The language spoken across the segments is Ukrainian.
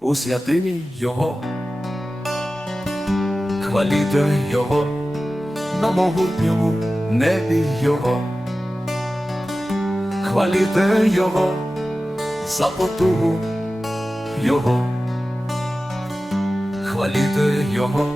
у святині Його, хваліте Його на могутньому небі Його, хваліте Його за потугу Його, хваліте Його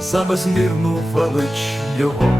за безмірну велич Його.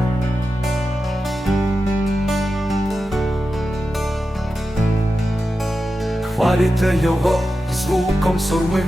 Хваліте Його звуком сурми,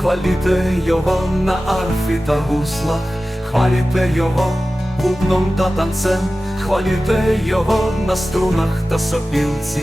хваліте Його на арфі та гуслах, хваліте Його бубном та танцем, хваліте Його на струнах та сопілці.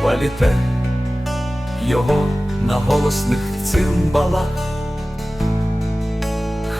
Хваліте Його на голосних цимбалах,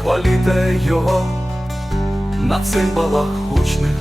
хваліте Його на цимбалах гучних,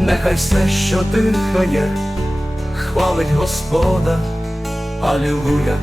нехай все, що дихає, хвалить Господа, Алілуя.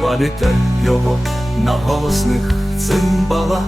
Хваліте Його на голосних цимбалах,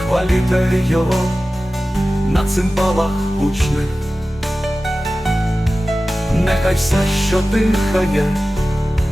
хваліте Його на цимбалах гучних, нехай все, що дихає,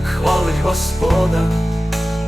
хвалить Господа,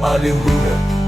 Алілуя.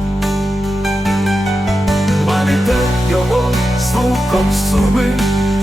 Хваліте Його звуком сурми,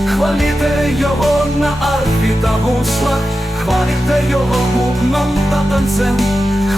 хваліте Його на арфі та гуслах, хваліте Його бубном та танцем,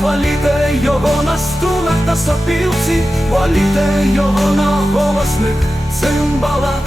хваліте Його на стулах та сопілці, хваліте Його на голосних цимбалах,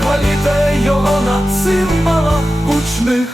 хваліте Його на цимбалах гучних,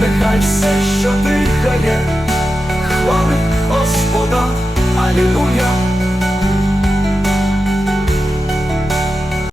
нехай все, що дихає, хвалить Господа, Алілуя.